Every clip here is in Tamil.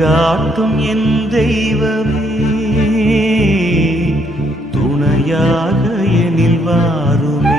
வழிகாட்டும் என் தெய்வமே. துணையாக எனில் வாருமே.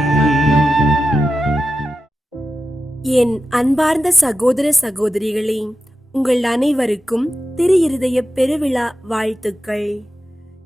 என் அன்பார்ந்த சகோதர சகோதரிகளே உங்கள் அனைவருக்கும் திரு இருதய பெருவிழா வாழ்த்துக்கள்.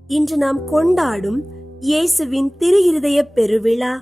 இன்று நாம் கொண்டாடும் இயேசுவின் திரு இருதய பெருவிழா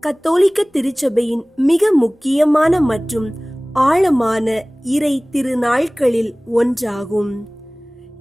கத்தோலிக்க திருச்சபையின் மிக முக்கியமான மற்றும் ஆழமான இறை திருநாட்களில் ஒன்றாகும்.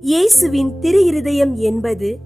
இயேசுவின் திரு இருதயம் என்பது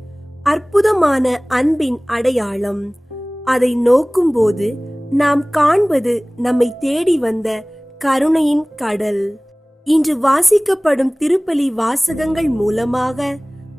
அற்புதமான அன்பின் அடையாளம். அதை நோக்கும்போது நாம் காண்பது நம்மை தேடி வந்த கருணையின் கடல். இன்று வாசிக்கப்படும் திருப்பலி வாசகங்கள் மூலமாக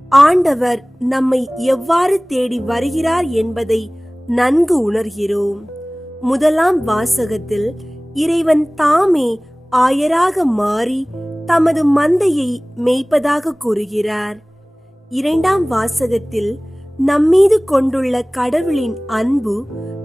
ஆண்டவர் நம்மை எவ்வாறு தேடி வருகிறார் என்பதை நன்கு உணர்கிறோம். முதலாம் வாசகத்தில் இறைவன் தாமே ஆயராக மாறி தமது மந்தையை மேய்ப்பதாக கூறுகிறார். இரண்டாம் வாசகத்தில் நம்மீது கொண்டுள்ள கடவுளின் அன்பு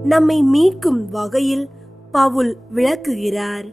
நம்மை மீட்கும் வகையில் பவுல் விளக்குகிறார்.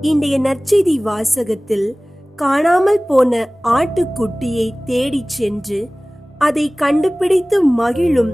இன்றைய நற்செய்தி வாசகத்தில் காணாமல் போன ஆட்டுக்குட்டியை தேடிச் சென்று அதை கண்டுபிடித்து மகிழும்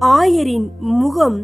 ஆயரின் முகம்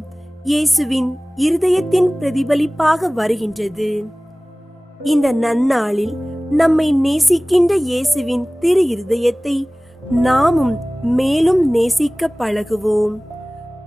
இயேசுவின் இருதயத்தின் பிரதிபலிப்பாக வருகின்றது. இந்த நன்னாளில் நம்மை நேசிக்கின்ற இயேசுவின் திரு இருதயத்தை நாமும் மேலும் நேசிக்க பழகுவோம்.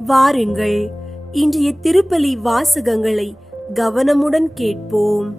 வாருங்கள் இன்றைய திருப்பலி வாசகங்களை கவனமுடன் கேட்போம்.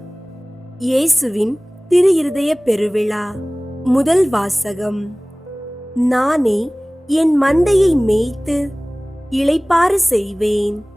இயேசுவின் திரு இருதய பெருவிழா முதல் வாசகம். நானே என் மந்தையை மேய்த்து இளைப்பாறு செய்வேன்.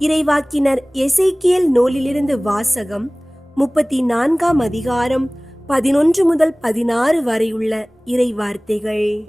இறைவாக்கினர் எசைக்கியல் நூலிலிருந்து வாசகம் முப்பத்தி நான்காம் அதிகாரம் பதினொன்று முதல் பதினாறு வரையுள்ள இறைவார்த்தைகள்.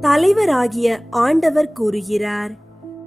தலைவராகிய ஆண்டவர் கூறுகிறார்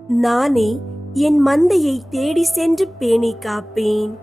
நானே என் மந்தையை தேடி சென்று பேணி காப்பேன்.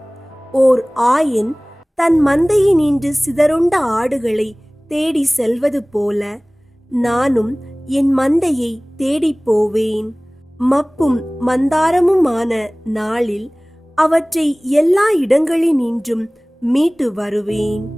ஓர் ஆயன் தன் மந்தையினின்று சிதறுண்ட ஆடுகளை தேடி செல்வது போல நானும் என் மந்தையை தேடிப் போவேன். மப்பும் மந்தாரமுமான நாளில் அவற்றை எல்லா இடங்களினின்றும் மீட்டு வருவேன்.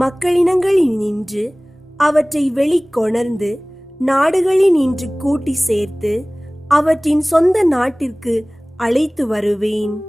மக்களினங்களினின்று அவற்றை வெளிக்கொணர்ந்து நாடுகளினின்று கூட்டி சேர்த்து அவற்றின் சொந்த நாட்டிற்கு அழைத்து வருவேன்.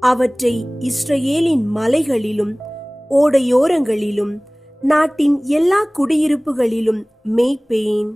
அவற்றை இஸ்ரேலின் மலைகளிலும் ஓடையோரங்களிலும் நாட்டின் எல்லா குடியிருப்புகளிலும் மேய்ப்பேன்.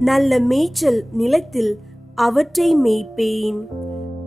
நல்ல மேய்ச்சல் நிலத்தில் அவற்றை மேய்ப்பேன்.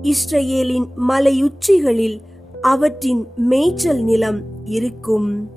இஸ்ரேலின் மலையுச்சிகளில் அவற்றின் மேய்ச்சல் நிலம் இருக்கும்.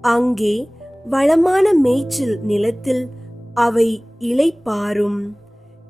அங்கே வளமான மேய்ச்சல் நிலத்தில் அவை இளைப்பாரும்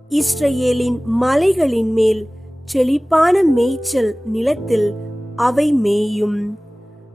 இஸ்ரேலின் மலைகளின் மேல் செழிப்பான மேய்ச்சல் நிலத்தில் அவை மேயும்.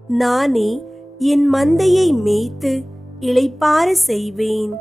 நானே என் மந்தையை மேய்த்து இளைப்பார செய்வேன்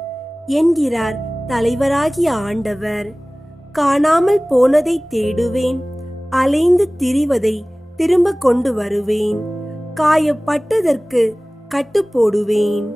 என்கிறார் தலைவராகிய ஆண்டவர். காணாமல் போனதை தேடுவேன். அலைந்து திரிவதை திரும்ப கொண்டு வருவேன். காயப்பட்டதற்கு கட்டு போடுவேன்.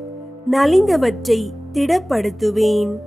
நலிந்தவற்றை திடப்படுத்துவேன்.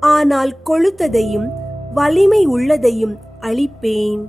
ஆனால் கொழுத்ததையும் வலிமை உள்ளதையும் அழிப்பேன்.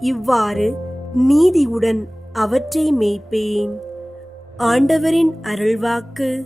இவ்வாறு நீதியுடன் அவற்றை மேய்ப்பேன். ஆண்டவரின் அருள்வாக்கு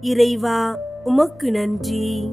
இறைவா உமக்கு நன்றி.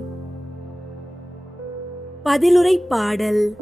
பதிலுரை பாடல்.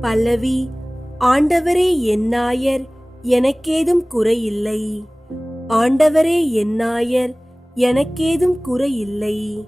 பல்லவி ஆண்டவரே என்னாயர் எனக்கேதும் குறையில்லை. ஆண்டவரே என்னாயர் எனக்கேதும் குறையில்லை.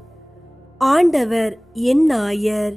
ஆண்டவர் என் நாயர்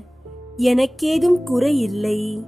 எனக்கேதும் குறையில்லை.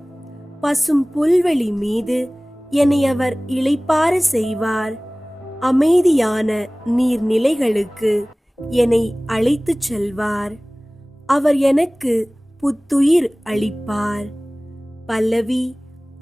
பசும் புல்வெளி மீது என்னை அவர் இளைப்பார செய்வார். அமைதியான நீர்நிலைகளுக்கு என்னை அழைத்துச் செல்வார். அவர் எனக்கு புத்துயிர் அளிப்பார். பல்லவி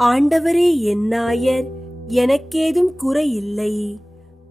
ஆண்டவரே என்னாயர் எனக்கேதும் குறையில்லை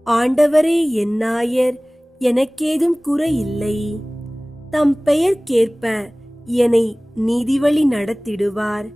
ஆண்டவரே என்னாயர் எனக்கேதும் குறையில்லை தம் பெயர்க்கேற்ப என்னை நீதிவழி நடத்திடுவார்.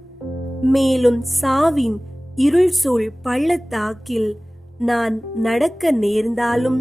மேலும் சாவின் இருள் சூழ் பள்ளத்தாக்கில் நான் நடக்க நேர்ந்தாலும்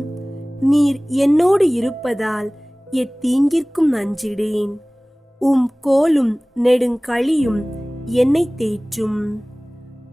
நீர் என்னோடு இருப்பதால் எத்தீங்கிற்கும் நஞ்சிடேன். உம் கோலும் நெடுங்களியும் என்னை தேற்றும்.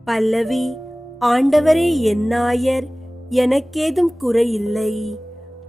பல்லவி ஆண்டவரே என்னாயர் எனக்கேதும் குறையில்லை.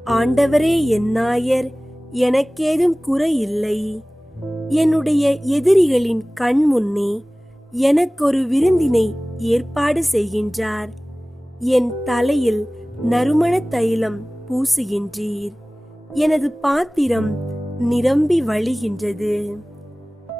ஆண்டவரே என்னாயர் எனக்கேதும் குறையில்லை. என்னுடைய எதிரிகளின் கண் முன்னே எனக்கொரு விருந்தினை ஏற்பாடு செய்கின்றார். என் தலையில் நறுமண தைலம் பூசுகின்றீர். எனது பாத்திரம் நிரம்பி வழிகின்றது.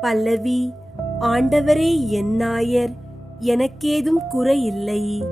பல்லவி ஆண்டவரே என்னாயர் எனக்கேதும் குறை இல்லை.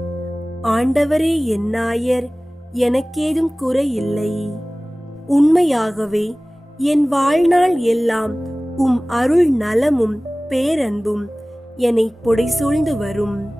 ஆண்டவரே என்னாயர் எனக்கேதும் குறை இல்லை. உண்மையாகவே என் வாழ்நாள் எல்லாம் உம் அருள் நலமும் பேரன்பும் என்னை புடைசூழ்ந்து வரும்.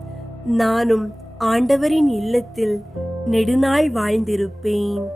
நானும் ஆண்டவரின் இல்லத்தில் நெடுநாள் வாழ்ந்திருப்பேன்.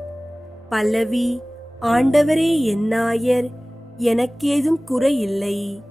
பல்லவி ஆண்டவரே என்னாயர் எனக்கேதும் குறை இல்லை.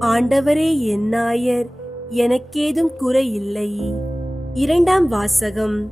ஆண்டவரே என்னாயர் எனக்கேதும் குறை இல்லை. இரண்டாம் வாசகம்.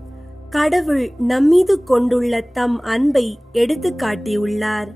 கடவுள் நம்மீது கொண்டுள்ள தம் அன்பை எடுத்து காட்டியுள்ளார்.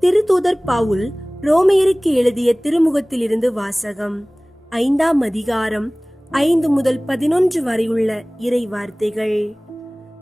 திருத்தூதர் பவுல் ரோமையருக்கு எழுதிய திருமுகத்திலிருந்து வாசகம். ஐந்தாம் அதிகாரம் ஐந்து முதல் பதினொன்று வரையுள்ள இறை வார்த்தைகள்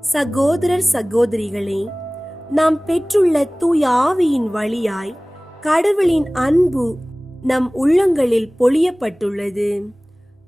சகோதரர் சகோதரிகளே நாம் பெற்றுள்ள தூய ஆவியின் வழியாய் கடவுளின் அன்பு நம் உள்ளங்களில் பொழியப்பட்டுள்ளது.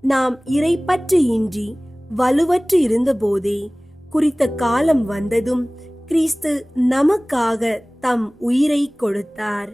நாம் இறைப்பற்று இன்றி வலுவற்று இருந்தபோதே குறித்த காலம் வந்ததும் கிறிஸ்து நமக்காக தம் உயிரை கொடுத்தார்.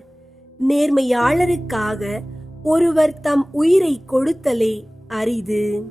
நேர்மையாளருக்காக ஒருவர் தம் உயிரை கொடுத்தலே அரிது.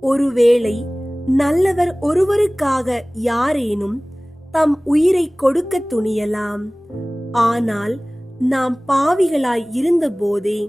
ஒருவேளை நல்லவர் ஒருவருக்காக யாரேனும் தம் உயிரை கொடுக்க துணியலாம். ஆனால் நாம் பாவிகளாய் இருந்தபோதே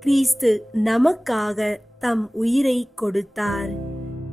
கிறிஸ்து நமக்காக தம் உயிரை கொடுத்தார்.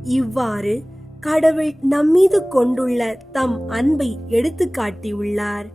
இவ்வாறு கடவுள் நம்மீது கொண்டுள்ள தம் அன்பை எடுத்து காட்டியுள்ளார்.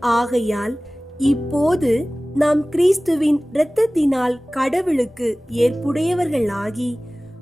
ஆகையால் இப்போது நாம் கிறிஸ்துவின் இரத்தத்தினால் கடவுளுக்கு ஏற்புடையவர்களாகி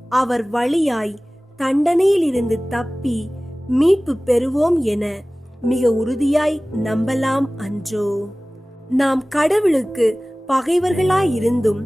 அவர் வழியாய் தண்டனையிலிருந்து தப்பி மீட்பு பெறுவோம் என மிக உறுதியாய் நம்பலாம் அன்றோ. நாம் கடவுளுக்கு பகைவர்களாயிருந்தும்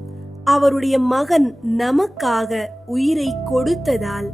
அவருடைய மகன் நமக்காக உயிரை கொடுத்ததால்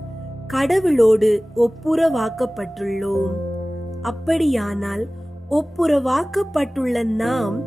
கடவுளோடு ஒப்புரவாக்கப்பட்டுள்ளோம். அப்படியானால் ஒப்புரவாக்கப்பட்டுள்ள நாம்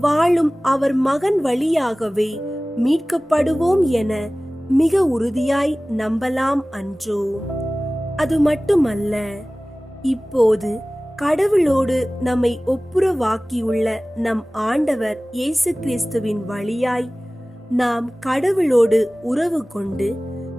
வாழும் அவர் மகன் வழியாகவே மீட்கப்படுவோம் என மிக உறுதியாய் நம்பலாம் அன்றோ. அது மட்டுமல்ல இப்போது கடவுளோடு நம்மை ஒப்புரவாக்கியுள்ள நம் ஆண்டவர் இயேசு கிறிஸ்துவின் வழியாய் நாம் கடவுளோடு உறவு கொண்டு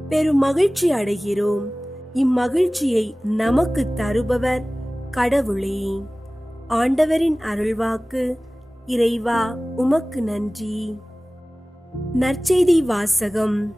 பெரும் மகிழ்ச்சி அடைகிறோம். இம்மகிழ்ச்சியை நமக்கு தருபவர் கடவுளே. ஆண்டவரின் அருள்வாக்கு இறைவா உமக்கு நன்றி. நற்செய்தி வாசகம்.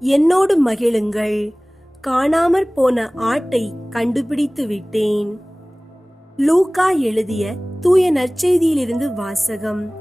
என்னோடு மகிழுங்கள். காணாமற் போன ஆட்டை கண்டுபிடித்து விட்டேன். லூகா எழுதிய தூய நற்செய்தியிலிருந்து வாசகம்.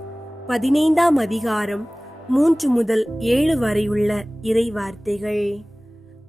பதினைந்தாம் அதிகாரம் மூன்று முதல் ஏழு வரையுள்ள இறை வார்த்தைகள்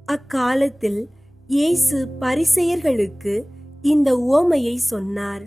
அக்காலத்தில் இயேசு பரிசெயர்களுக்கு இந்த உவமையை சொன்னார்.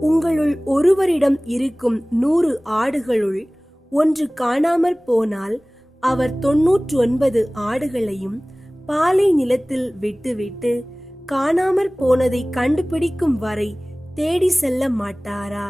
உங்களுள் ஒருவரிடம் இருக்கும் நூறு ஆடுகளுள் ஒன்று காணாமற் போனால் அவர் தொன்னூற்று ஒன்பது ஆடுகளையும் பாலை நிலத்தில் விட்டுவிட்டு காணாமற் போனதை கண்டுபிடிக்கும் வரை தேடி செல்ல மாட்டாரா?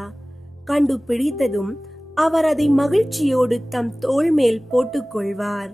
கண்டுபிடித்ததும் அவர் அதை மகிழ்ச்சியோடு தம் தோல் மேல் போட்டுக்கொள்வார்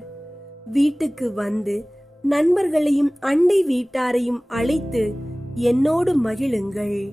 வீட்டுக்கு வந்து நண்பர்களையும் அண்டை வீட்டாரையும் அழைத்து என்னோடு மகிழுங்கள்.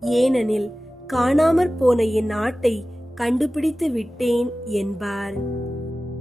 ஏனெனில் காணாமற் போன என் ஆட்டை கண்டுபிடித்து விட்டேன் என்பார்.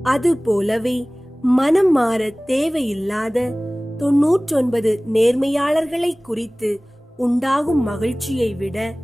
அது போலவே மனம் மாற தேவையில்லாத தொன்னூற்றொன்பது நேர்மையாளர்களை குறித்து உண்டாகும் மகிழ்ச்சியை விட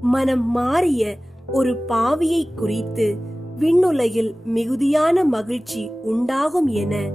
மனம் மாறிய ஒரு பாவியை குறித்து விண்ணுலகில் மிகுதியான மகிழ்ச்சி உண்டாகும் என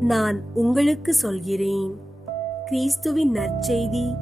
நான் உங்களுக்கு சொல்கிறேன். கிறிஸ்துவின் நற்செய்தி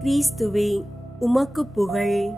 கிறிஸ்துவே உமக்கு புகழ்.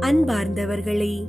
அன்பார்ந்தவர்களே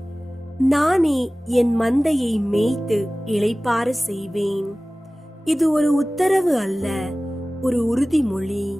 நானே என் மந்தையை மேய்த்து இளைப்பார செய்வேன். இது ஒரு உத்தரவு அல்ல ஒரு உறுதிமொழி.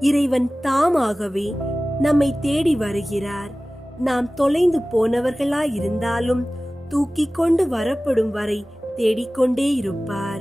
இறைவன் தாமாகவே நம்மை தேடி வருகிறார். நாம் தொலைந்து போனவர்களாயிருந்தாலும் தூக்கி கொண்டு வரப்படும் வரை தேடிக்கொண்டே இருப்பார்.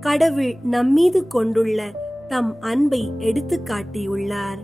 கடவுள் நம்மீது கொண்டுள்ள தம் அன்பை எடுத்து காட்டியுள்ளார்.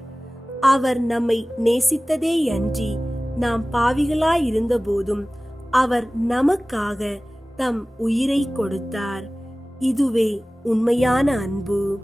அவர் நம்மை நேசித்ததே அன்றி நாம் பாவிகளாயிருந்த போதும் அவர் நமக்காக தம் உயிரை கொடுத்தார். இதுவே உண்மையான அன்பு.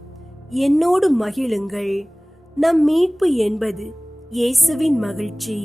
என்னோடு மகிழுங்கள். நம் மீட்பு என்பது இயேசுவின் மகிழ்ச்சி.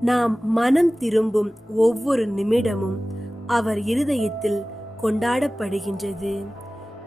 நாம் மனம் திரும்பும் ஒவ்வொரு நிமிடமும் அவர் இருதயத்தில் கொண்டாடப்படுகின்றது.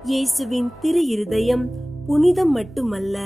இயேசுவின் திரு இருதயம் புனிதம் மட்டுமல்ல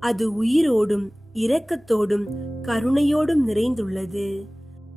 அது உயிரோடும் இரக்கத்தோடும் கருணையோடும் நிறைந்துள்ளது.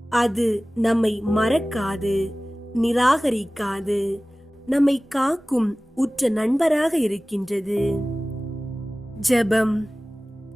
அது நம்மை மறக்காது நிராகரிக்காது நம்மை காக்கும் உற்ற நண்பராக இருக்கின்றது. ஜெபம்.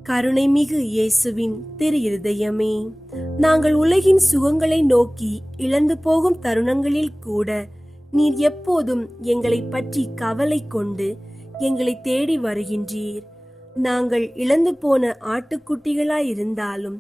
கருணைமிகு இயேசுவின் திரு இருதயமே நாங்கள் உலகின் சுகங்களை நோக்கி இழந்து போகும் தருணங்களில் கூட நீர் எப்போதும் எங்களை பற்றி கவலை கொண்டு எங்களை தேடி வருகின்றீர். நாங்கள் இழந்து போன ஆட்டுக்குட்டிகளாயிருந்தாலும்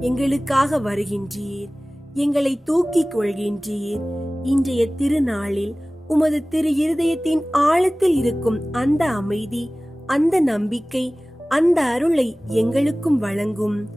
எங்களுக்காக வருகின்றீர். எங்களை தூக்கிக் கொள்கின்றீர். இன்றைய திருநாளில் உமது திரு இருதயத்தின் ஆழத்தில் இருக்கும் அந்த அமைதி அந்த நம்பிக்கை அந்த அருளை எங்களுக்கும் வழங்கும்.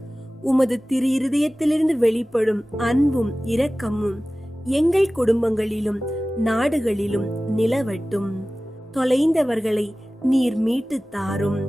உமது திரு இருதயத்திலிருந்து வெளிப்படும் அன்பும் இரக்கமும் எங்கள் குடும்பங்களிலும் நாடுகளிலும் நிலவட்டும். தொலைந்தவர்களை நீர் மீட்டு தாரும்.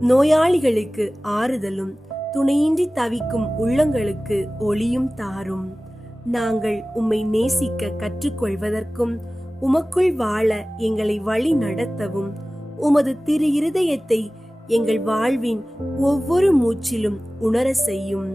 நோயாளிகளுக்கு ஆறுதலும் துணையின்றி தவிக்கும் உள்ளங்களுக்கு ஒளியும் தாரும். நாங்கள் உம்மை நேசிக்க கற்றுக்கொள்வதற்கும் உமக்குள் வாழ எங்களை வழி நடத்தவும். உமது திரு இருதயத்தை எங்கள் வாழ்வின் ஒவ்வொரு மூச்சிலும் உணர செய்யும்.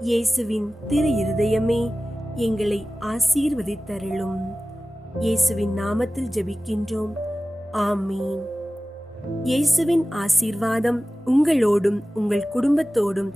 இயேசுவின் திரு இருதயமே எங்களை ஆசீர்வதித்தருளும். இயேசுவின் நாமத்தில் ஜெபிக்கின்றோம். ஆமீன். இயேசுவின் ஆசீர்வாதம் உங்களோடும் உங்கள் குடும்பத்தோடும்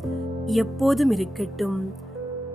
எப்போதும் இருக்கட்டும்.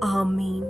ஆமீன்.